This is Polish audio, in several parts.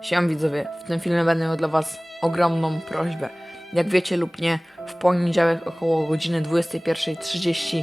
Siema widzowie, w tym filmie będę miał dla was ogromną prośbę. Jak wiecie lub nie, w poniedziałek około godziny 21.30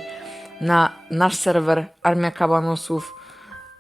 na nasz serwer Armia Kabanosów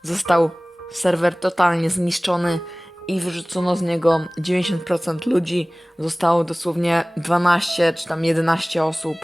został serwer totalnie zniszczony i wyrzucono z niego 90% ludzi. Zostało dosłownie 12 czy tam 11 osób.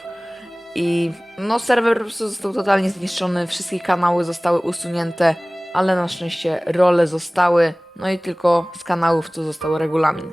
I no serwer po prostu został totalnie zniszczony, wszystkie kanały zostały usunięte, ale na szczęście role zostały, no i tylko z kanałów to został regulamin.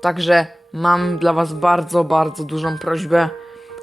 Także mam dla was bardzo, bardzo dużą prośbę.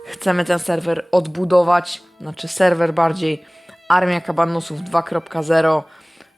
Chcemy ten serwer odbudować, znaczy serwer bardziej Armia Kabanosów 2.0.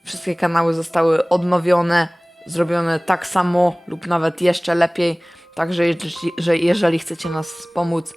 Wszystkie kanały zostały odnowione, zrobione tak samo lub nawet jeszcze lepiej. Także jeżeli, że jeżeli chcecie nas pomóc,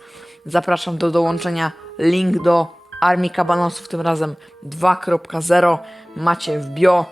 zapraszam do dołączenia. Link do Armii Kabanosów, tym razem 2.0 macie w bio.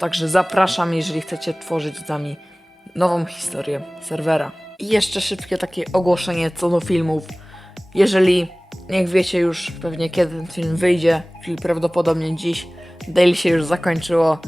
Także zapraszam, jeżeli chcecie tworzyć z nami nową historię serwera. I jeszcze szybkie takie ogłoszenie co do filmów. Jeżeli, jak wiecie już pewnie kiedy ten film wyjdzie, czyli prawdopodobnie dziś, daily się już zakończyło.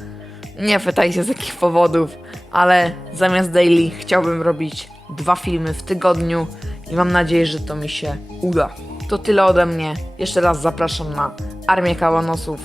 Nie pytajcie z jakich powodów, ale zamiast daily chciałbym robić dwa filmy w tygodniu i mam nadzieję, że to mi się uda. To tyle ode mnie. Jeszcze raz zapraszam na Armię Kałanosów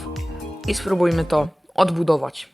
i spróbujmy to odbudować.